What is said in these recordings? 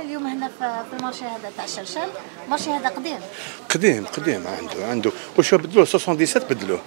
اليوم هنا في ال marché هذا تاع الشرشال ال marché هذا قديم. قديم قديم عنده عنده. وشو بدلوه؟ 77 بدلوه.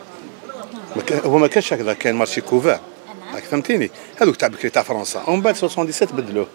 هو ما كانش هكذا كان marché couvert. راك فهمتيني؟ هذوك تاع بكري تاع فرنسا. ومن بعد 77 بدلوه.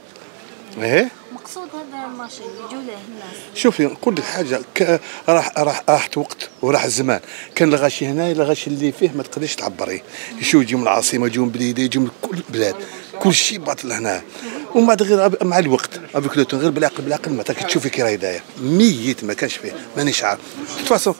إيه؟ مقصود هذا ال marché يجوا له الناس. شوفي نقول لك حاجة. راح راح راحت وقت وراح الزمان. كان الغاشي هنا الغاشي اللي فيه ما تقدرش تعبريه يشوف يجوا من العاصمة يجوا من بليده يجوا من كل البلاد كل شيء باطل هنا. ومن بعد غير مع الوقت. افيك لو تون غير بالعقل بالعقل ما تاك تشوفي كي راهي داير ميت ما كانش فيه. مانيش عارف. تفاصل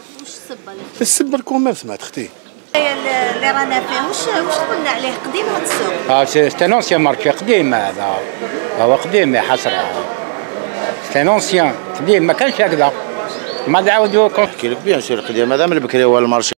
السبه الكوميرس ما تختي اللي رانا فيه وش وش تقولنا عليه؟ قديم هذا السوق؟ آه سي ان انسيان مارشي قديم هذا. هو قديم يا حسرة. سي ان انسيان قديم. ما كانش هكذا. ما عاودوا احكي لك بيان سور قديم. هذا من بكري هو المارشي.